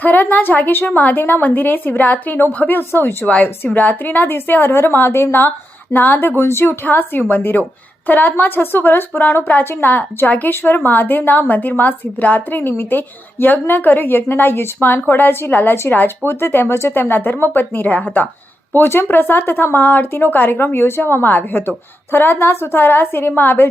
થરાદના જાગેશ્વર મહાદેવના મંદિરે શિવરાત્રીનો ભવ્ય ઉત્સવ ઉજવાયો. શિવરાત્રીના દિવસે હર હર મહાદેવના નાદ ગુંજી ઉઠ્યા શિવ મંદિરો. થરાદમાં છસો વર્ષ પુરાણું પ્રાચીન જાગેશ્વર મહાદેવના મંદિરમાં શિવરાત્રી નિમિત્તે યજ્ઞ કર્યો. યજ્ઞના યજમાન ખોડાજી, લાલાજી રાજપૂત તેમજ તેમના ધર્મપત્ની રહ્યા હતા. ભોજન પ્રસાદ તથા મહાઆરતીનો કાર્યક્રમ યોજવામાં આવ્યો હતો. થરાદના સુથારા શિરીમાં આવેલ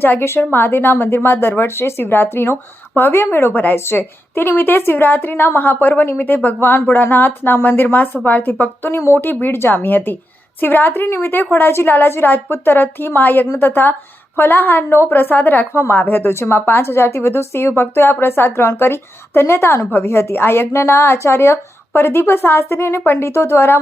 જાગેશ્વર મહાદેવના મંદિરમાં દર વર્ષે શિવરાત્રીનો ભવ્ય મેળો ભરાય છે. તે નિમિત્તે શિવરાત્રીના મહાપર્વ નિમિત્તે ભગવાન ભોળાનાથના મંદિરમાં સવારથી ભક્તોની મોટી ભીડ જામી હતી. શિવરાત્રી નિમિત્તે ખોડાજી લાલાજી રાજપૂત તરફથી મહાયજ્ઞ તથા ફલાહારનો પ્રસાદ રાખવામાં આવ્યો હતો, જેમાં પાંચ હજારથી વધુ શિવ ભક્તોએ આ પ્રસાદ ગ્રહણ કરી ધન્યતા અનુભવી હતી. આ યજ્ઞના આચાર્ય પરદીપ શાસ્ત્રી અને પંડિતો દ્વારા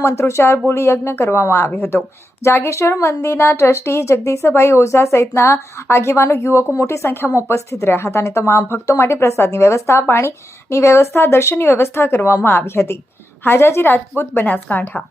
મંત્રોચ્ચાર બોલી યજ્ઞ કરવામાં આવ્યો હતો. જાગેશ્વર મંદિરના ટ્રસ્ટી જગદીશભાઈ ઓઝા સહિતના આગેવાનો, યુવકો મોટી સંખ્યામાં ઉપસ્થિત રહ્યા હતા અને તમામ ભક્તો માટે પ્રસાદની વ્યવસ્થા, પાણીની વ્યવસ્થા, દર્શનની વ્યવસ્થા કરવામાં આવી હતી. હાજાજી રાજપૂત, બનાસકાંઠા.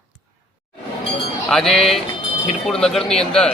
આજે ખીરપુર નગરની અંદર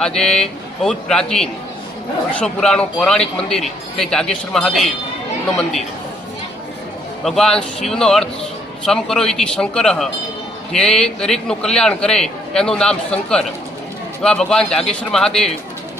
આજે બહુ જ પ્રાચીન વર્ષો પુરાણું પૌરાણિક મંદિર એટલે જાગેશ્વર મહાદેવનું મંદિર. ભગવાન શિવનો અર્થ સમ કરો ઇતિ શંકર. જે દરેકનું કલ્યાણ કરે એનું નામ શંકર. એવા ભગવાન જાગેશ્વર મહાદેવ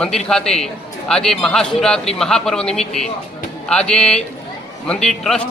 મંદિર ખાતે આજે મહાશિવરાત્રિ મહાપર્વ નિમિત્તે આજે મંદિર ટ્રસ્ટ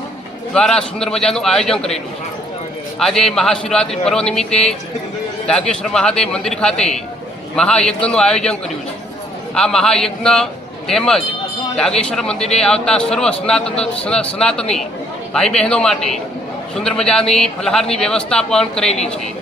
દ્વારા સુંદર મજાનું આયોજન કરેલું છે. આજે મહાશિવરાત્રિ પર્વ નિમિત્તે જાગેશ્વર મહાદેવ મંદિર ખાતે મહાયજ્ઞનું આયોજન કર્યું છે. આ મહાયજ્ઞ તેમજ જાગેશ્વર મંદિરે આવતા સર્વ સનાતન સના- સનાતની ભાઈ બહેનો માટે સુંદર મજાની ફલહારની વ્યવસ્થા પણ કરેલી છે.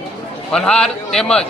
ફલહાર તેમજ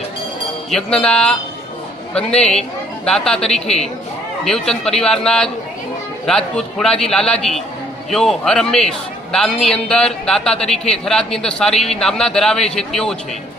યજ્ઞના બંને દાતા તરીકે દેવચંદ પરિવારના જ રાજપૂત ખોડાજી લાલાજી જેઓ હર હંમેશ દાનની અંદર દાતા તરીકે થરાદની અંદર સારી એવી નામના ધરાવે છે, તેઓ છે.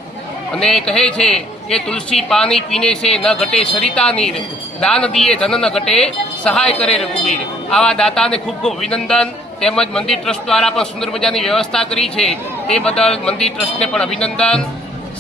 અને કહે છે કે તુલસી પાણી પીને છે ન ઘટે સરિતા નીર. દાન દીએ ધન ન ઘટે, સહાય કરે રઘુબીર આવા દાતાને ખૂબ ખૂબ અભિનંદન. તેમજ મંદિર ટ્રસ્ટ દ્વારા પણ સુંદર મજાની વ્યવસ્થા કરી છે. તે બદલ મંદિર ટ્રસ્ટને પણ અભિનંદન.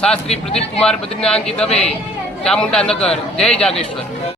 શાસ્ત્રી પ્રદીપ કુમાર બદ્રીનાથજી દવે ચામુંડા નગર જય જાગેશ્વર.